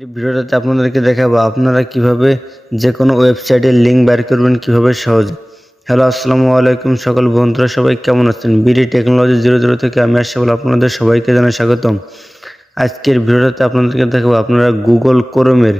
এই ভিডিওটাতে আপনাদেরকে দেখাবো আপনারা কীভাবে যে কোনো ওয়েবসাইটের লিঙ্ক বের করবেন, কীভাবে সহজে। হ্যালো আসসালামু আলাইকুম সকল বন্ধুরা, সবাই কেমন আছেন? বিডি টেকনোলজি জিরো জিরো থেকে আমি আশাফুল আপনাদের সবাইকে জানাই স্বাগতম। আজকের ভিডিওটাতে আপনাদেরকে দেখাবো আপনারা গুগল ক্রোমের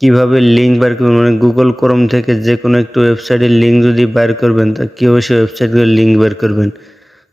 কীভাবে লিঙ্ক বের করবেন মানে গুগল ক্রোম থেকে যে কোনো একটি ওয়েবসাইটের লিঙ্ক যদি বের করবেন, তা কীভাবে সেই ওয়েবসাইটগুলোর লিঙ্ক বের করবেন?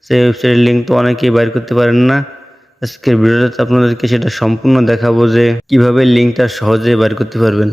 সেই ওয়েবসাইটের লিঙ্ক তো অনেকেই বের করতে পারেন না। আজকের ভিডিওটাতে আপনাদেরকে সেটা সম্পূর্ণ দেখাবো যে কীভাবে লিঙ্কটা সহজে বের করতে পারবেন।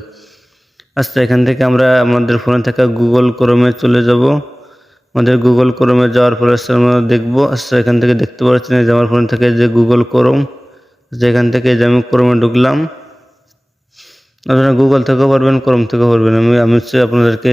আচ্ছা এখান থেকে আমরা আমাদের ফোনে থাকা গুগল ক্রোমে চলে যাব। আমাদের গুগল ক্রোমে যাওয়ার পরে আমরা দেখব আচ্ছা এখান থেকে দেখতে পাচ্ছেন যে আমার ফোনে থাকে যে গুগল ক্রোম। যেখান থেকে যে আমি ক্রোমে ঢুকলাম, আপনারা গুগল থেকেও পারবেন, ক্রোম থেকেও পারবেন। আমি আমি হচ্ছে আপনাদেরকে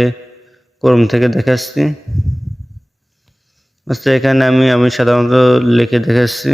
ক্রোম থেকে দেখাচ্ছি। আচ্ছা এখানে আমি আমি সাধারণত লিখে দেখাচ্ছি।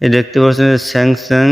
এই দেখতে পাচ্ছেন স্যাংস্যাং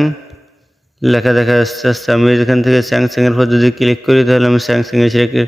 লেখা দেখা যাচ্ছে। আচ্ছা আমি এখান থেকে স্যাংস্যাংয়ের পর যদি ক্লিক করি তাহলে আমি স্যাংস্যাংয়ের সেটাকে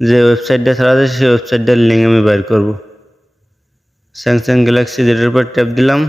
যে ওয়েবসাইটটা ছাড়া আছে সেই ওয়েবসাইটটার লিঙ্ক আমি বের করব। স্যামসাং গ্যালাক্সি যেটার উপর ট্যাপ দিলাম।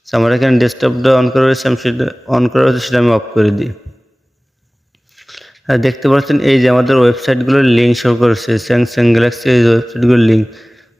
আচ্ছা, আমার এখানে ডেস্কটপটা অন করা রয়েছে আমি সেটা অন করা রয়েছে সেটা আমি অফ করে দিই। আর দেখতে পাচ্ছেন এই যে আমাদের ওয়েবসাইটগুলোর লিঙ্ক শো করেছে স্যামসাং গ্যালাক্সি এই ওয়েবসাইটগুলোর লিঙ্ক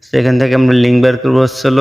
সেখান থেকে আমরা লিঙ্ক বের করব হচ্ছিল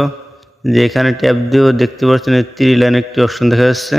যে এখানে ট্যাপ দিয়েও দেখতে পাচ্ছেন এই থ্রি লাইন একটি অপশন দেখা যাচ্ছে।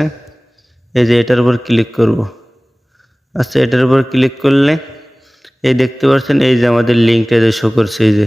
এই যে এটার উপর ক্লিক করব। আচ্ছা এটার উপর ক্লিক করলে এই দেখতে পাচ্ছেন এই যে আমাদের লিঙ্কটা যে শো করছে, এই যে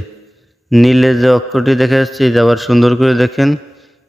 নীলে যে অক্ষরটি দেখা যাচ্ছে, এই যে আবার সুন্দর করে দেখেন।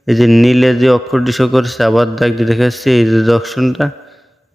এই যে নীলে যে অক্ষরটি শো করছে, আবার দাগটি দেখা যাচ্ছে, এই যে অপশনটা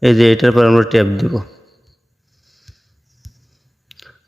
এই যে এটার পর আমরা ট্যাপ দেব।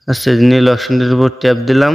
আচ্ছা নীল অপশনটির উপর ট্যাপ দিলাম।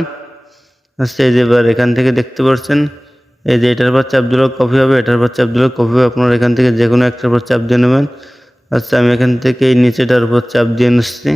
আচ্ছা এই যে এবার এখান থেকে দেখতে পাচ্ছেন এই যে এটার পর চাপ দিলেও কপি হবে, এটার পর চাপ দিলেও কপি হবে। আপনারা এখান থেকে যে কোনো একটার উপর চাপ দিয়ে নেবেন। আচ্ছা আমি এখান থেকে এই নিচেটার উপর চাপ দিয়ে নিচ্ছি।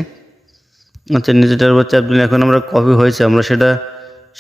আচ্ছা নিচেটার উপর চাপ দিলে এখন আমরা কপি হয়েছে, আমরা সেটা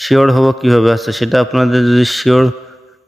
শিওর হব কীভাবে? আচ্ছা সেটা আপনাদের যদি শিওর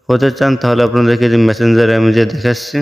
হতে চান, তাহলে আপনাদেরকে যে মেসেঞ্জারে আমি যে দেখাচ্ছি,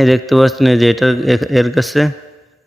এই দেখতে পাচ্ছেন এই যে এটার, এর কাছে,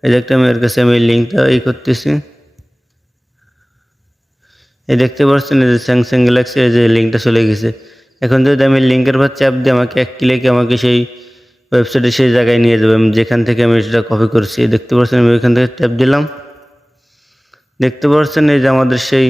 এই একটা আমি এর কাছে আমি এই লিঙ্কটা এই করতেছি। এই দেখতে পাচ্ছেন এই যে স্যামসাং গ্যালাক্সি এই যে লিঙ্কটা চলে গেছে। এখন যদি আমি লিঙ্কের পর চাপ দিই, আমাকে এক ক্লিকে আমাকে সেই ওয়েবসাইটে সেই জায়গায় নিয়ে যাবে। যেখান থেকে আমি সেটা কপি করছি দেখতে পাচ্ছেন আমি ওইখান থেকে ট্যাপ দিলাম। দেখতে পাচ্ছেন এই যে আমাদের সেই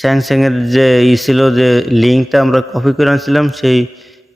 স্যামসাংয়ের যে ই ছিল, যে লিঙ্কটা আমরা কপি করে আনছিলাম, সেই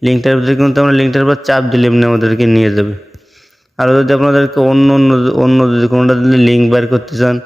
লিঙ্কটার ভিতরে কিন্তু আমরা লিঙ্কটার পর চাপ দিলে এমনি আমাদেরকে নিয়ে যাবে। আর যদি আপনাদেরকে অন্য অন্য অন্য যদি কোনোটা যদি লিঙ্ক বের করতে চান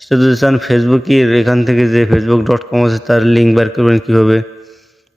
সেটা যদি চান ফেসবুকের এখান থেকে যে ফেসবুক ডট কম আছে, তার লিঙ্ক বের করবেন কীভাবে।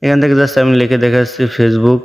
এখান থেকে জাস্ট আমি লিখে দেখাচ্ছি ফেসবুক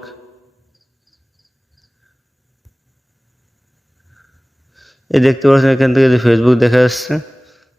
এই দেখতে পাচ্ছেন এখান থেকে যে ফেসবুক দেখা যাচ্ছে।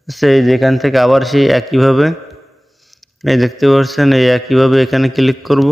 সেই যেখান থেকে আবার সেই একইভাবে। এই দেখতে পাচ্ছেন, এই একইভাবে এখানে ক্লিক করব।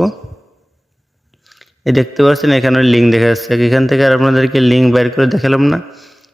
এই দেখতে পাচ্ছেন, এখানে লিঙ্ক দেখা যাচ্ছে। এখান থেকে আর আপনাদেরকে লিঙ্ক বের করে দেখালাম না।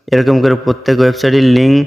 এরকম করে প্রত্যেক ওয়েবসাইটের লিঙ্ক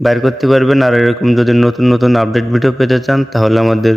বের করতে পারবেন। আর এরকম যদি নতুন নতুন আপডেট ভিডিও পেতে চান, তাহলে আমাদের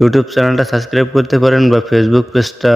ইউটিউব চ্যানেলটা সাবস্ক্রাইব করতে পারেন বা ফেসবুক পেজটা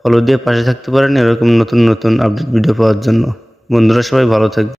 ফলো দিয়ে পাশে থাকতে পারেন এরকম নতুন নতুন আপডেট ভিডিও পাওয়ার জন্য। বন্ধুরা, সবাই ভালো থাকবে